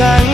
ฉัน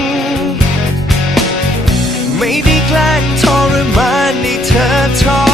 ไม่ได้แกล้งทรมานในเธอทอ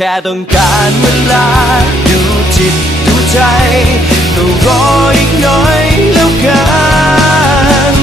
แค่ต้องการเวลาดูจิตดูใจก็รออีกน้อยแล้วกัน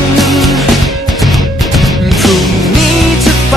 พรุ่งนี้จะไป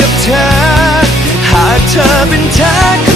กับเธอ หากเธอเป็นเธอ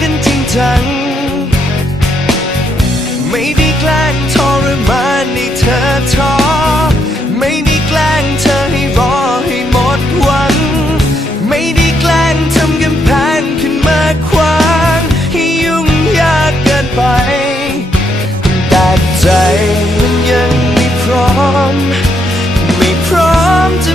กันจริงจัง ไม่ได้แกล้งทรมานในเธอทอ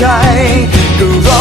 ใจก็รออีกหน่อย